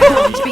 Down B.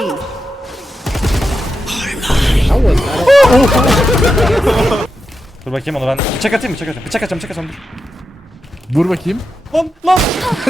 Dur bakayım onu ben bıçak atayım bıçak atayım. Bıçak atacağım bıçak atacağım dur. Vur bakayım. Lan lan.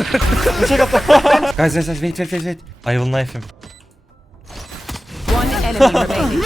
bıçak attım. guys guys guys wait wait wait wait. I will knife him. One enemy remaining.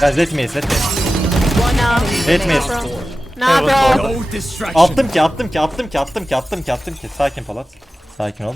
Guys let me let me. Remaining. No distraction. Attım ki attım ki attım ki attım ki attım ki attım ki. Sakin Polat. Sakin ol.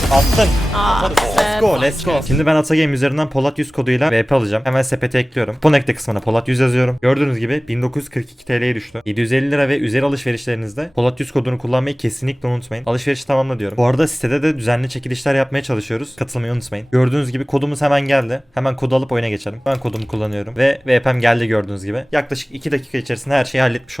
Attın. Hadi, let's go let's go. Şimdi ben Atagame üzerinden Polat 100 koduyla VP alacağım. Hemen sepete ekliyorum. Connect'te kısmına Polat 100 yazıyorum. Gördüğünüz gibi 1942 TL'ye düştü. 750 lira ve üzeri alışverişlerinizde Polat 100 kodunu kullanmayı kesinlikle unutmayın. Alışverişi tamamla diyorum. Bu arada sitede de düzenli çekilişler yapmaya çalışıyoruz. Katılmayı unutmayın. Gördüğünüz gibi kodumuz hemen geldi. Hemen kodu alıp oyuna geçelim. Ben kodumu kullanıyorum ve VP'm geldi gördüğünüz gibi. Yaklaşık 2 dakika içerisinde her şeyi halletmiş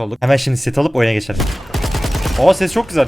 olduk. Hemen şimdi set alıp oyuna geçelim. Aa ses çok güzel.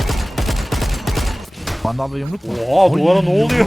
Vandal ve yumruk mu? Oha duvara ne oluyor?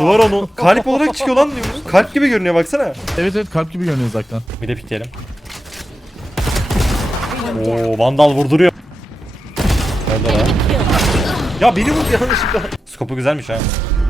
duvara ne? Kalp olarak çıkıyor lan. Kalp gibi görünüyor baksana. Evet evet kalp gibi görünüyor zaten. Bir de pikleyelim. Oo vandal vurduruyor. Öldü ha. Ya beni vurdu yanlışlıkla. Skopu güzelmiş ha.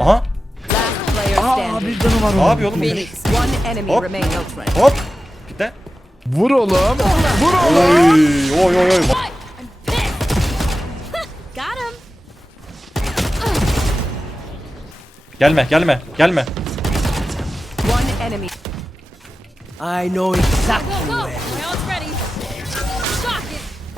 Aha. Aa bir canı var Ne yapıyor oğlum? Hop. remaining. Hop. Pikle. Vur oğlum. Vur oğlum. Oy oy oy oy. Gelme gelme gelme. One enemy. I know exactly. İt.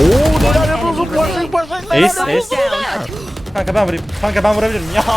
Oo neler yapıyorsun? Başlık başlık. Ace ace. Down. Kanka ben vurayım. Kanka ben vurabilirim. Ya. Go,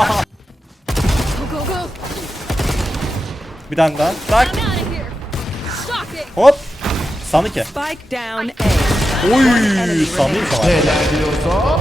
go, go. Bir tane daha. Tak. Hop. Sandı ki. Oy. Sandıymış ama. Neler diyorsa.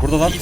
Burada lan.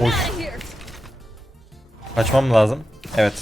Oy. Kaçmam lazım. Evet.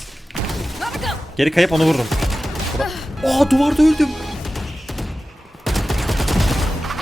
Geri kayıp onu vururum. Aa duvarda öldüm.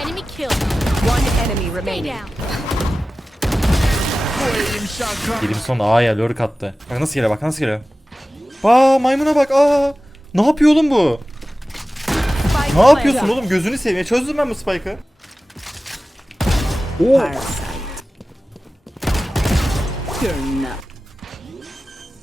Enemy killed. One enemy remaining. Down. Dilim son A'ya lurk attı. Bak nasıl geliyor bak nasıl geliyor. Aa maymuna bak aa. Ne yapıyor oğlum bu? Ne yapıyorsun oğlum gözünü seveyim. Çözdüm ben bu spike'ı. Oo.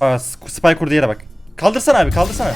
Aa, spike kurdu yere bak. Kaldırsana abi kaldırsana.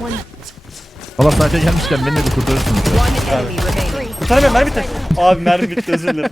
Remaining. Valla saate gelmişken beni de kurtarırsınız. Kurtaramıyorum mermi bitti. Abi mermi bitti özür dilerim.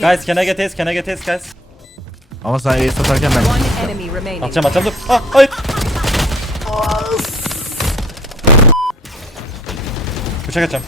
Guys can I get ace can I get ace guys? Ama sen ace atarken ben. Atacağım atacağım dur. Ah hayır. Bıçak atacağım.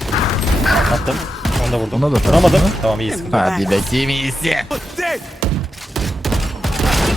Attım. Onu da vurdum. Ona da. Vuramadım. Tamam iyiyiz. Hadi bakayım iyisi.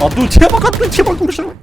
Attı ultiye bak attı ultiye bak vuruşuna bak.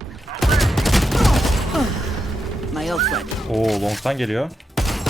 My ult ready. Oo long'tan geliyor.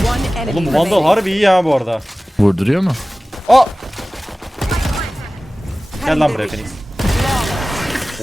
One enemy Oğlum bu Vandal remaining. harbi iyi ya bu arada. Vurduruyor mu? Aa! Gel lan buraya Phoenix.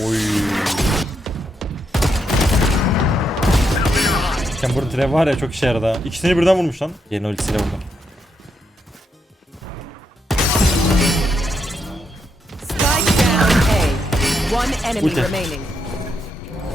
Oy. Chamber'ın trap var ya çok işe yaradı ha. İkisini birden vurmuş lan. Yeni ultisiyle vurdu. Ulti. remaining.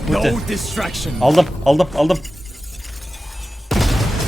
Ulti. No distraction. Aldım, aldım, aldım.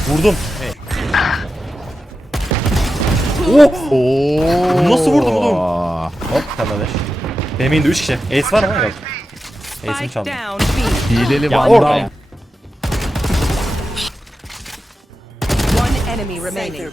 Vurdum. Oh! Oo. Nasıl vurdum oğlum? Hop, tamam beş. Benim elinde 3 kişi. Ace var mı? Yok. Ace'imi B. Hileli Ya vandal. orada ya. One enemy remaining.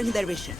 Their vision.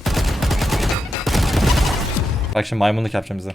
Bak şimdi maymunluk yapacağım bize.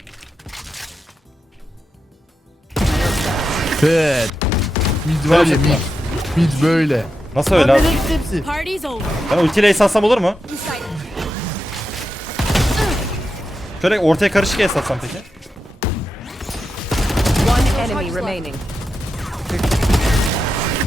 Evet. Mid var ya mid. Mid böyle. Nasıl öyle abi? Party's over. Ben ultiyle ace atsam olur mu? Şöyle ortaya karışık ace atsam peki? One enemy remaining.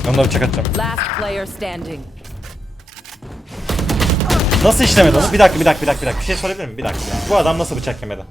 Ben de bıçak atacağım. Last player standing. Nasıl işlemedi onu? Bir dakika bir dakika bir dakika bir dakika. Bir şey sorabilir miyim? Bir dakika. Bu adam nasıl bıçak yemedi?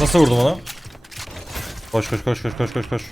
Nasıl vurdum onu? Koş koş koş koş koş koş koş.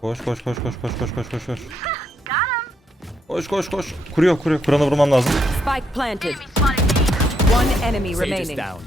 Koş koş koş koş koş koş koş koş koş. Koş koş koş. Kuruyor kuruyor. Kur'an'a vurmam lazım. Spike planted. One enemy remaining. down.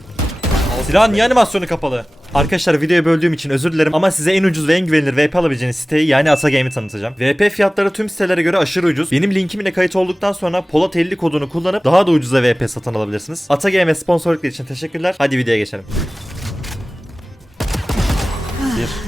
Silahın niye animasyonu kapalı? Arkadaşlar videoyu böldüğüm için özür dilerim ama size en ucuz ve en güvenilir VP alabileceğiniz siteyi yani Ata Game'i tanıtacağım. VP fiyatları tüm sitelere göre aşırı ucuz. Benim linkim ile kayıt olduktan sonra Polat 50 kodunu kullanıp daha da ucuza VP satın alabilirsiniz. Ata Game'e sponsorlukları için teşekkürler. Hadi videoya geçelim.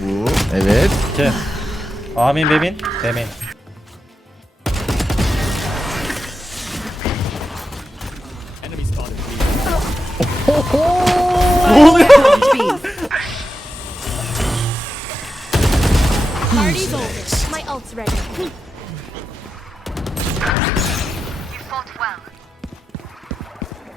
1 Bu. Evet. 2 Amin bemin. Bemin. Ult's ready.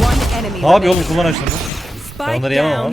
One enemy Ne yapıyor oğlum kullan şunu. Spike onları yemem ama.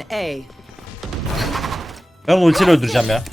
Ben onu ultiyle öldüreceğim ya.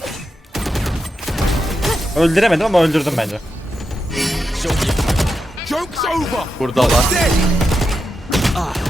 Öldüremedim ama öldürdüm bence. Joke's over. Buradalar.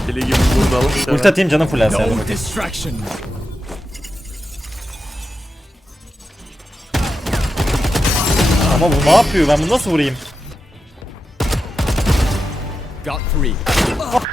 Deli gibi buradalar. Ulti atayım canım fullensin. No Ama bu ne yapıyor? Ben bunu nasıl vurayım? Got three.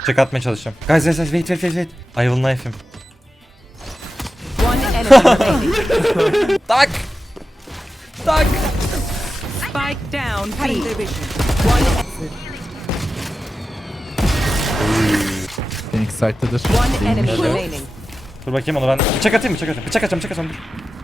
Check atmaya çalışacağım. Guys guys guys wait wait wait wait. I will knife him. One enemy remaining. Tak! Tak! Spike down B. One, Phoenix site'dadır. one enemy remaining. Dur bakayım onu ben bıçak atayım bıçak atayım. Bıçak atacağım bıçak atacağım. dur.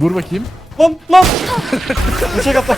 Vur bakayım. Lan lan! bıçak attım.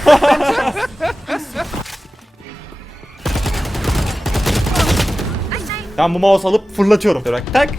ben bu mouse alıp fırlatıyorum. Bak tak.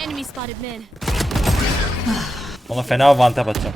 Enemy spotted mid. Ona fena one tap atacağım.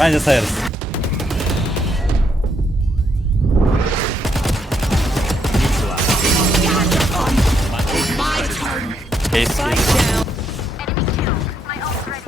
Bence sayarız.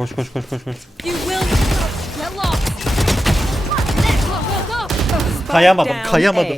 Koş koş koş koş koş. Kayamadım, kayamadım.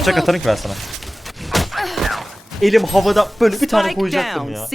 Bıçak atarım ki ben sana. Elim havada böyle bir tane koyacaktım ya.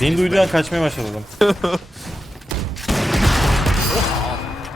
Beni duyduğu an kaçmaya başladım.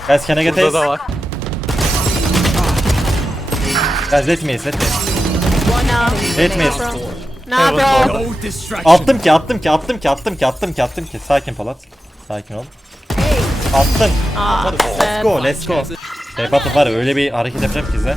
Guys can I get ace? var. Guys let me ace, let me ace. One enemy Let me remaining. ace. No distraction. Attım ki, attım ki, attım ki, attım ki, attım ki, attım ki. Sakin Polat. Sakin ol. Attım. Hadi, let's go, let's go. Atıp var ya, öyle bir hareket yapacağım ki size.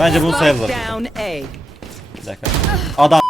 Bence bunu sayılır. Bir dakika. Adam.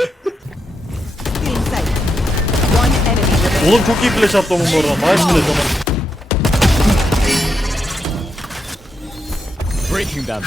One enemy remaining. Oğlum çok iyi flash attı onun arada. Nice flash onun. Breaking them.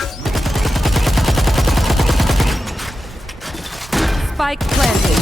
Spike planted.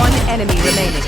One enemy remaining.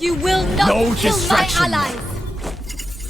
You will not No kill my distraction. allies.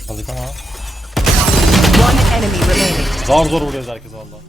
Aldık ama. One enemy remaining. Zar zor vuruyoruz herkes valla.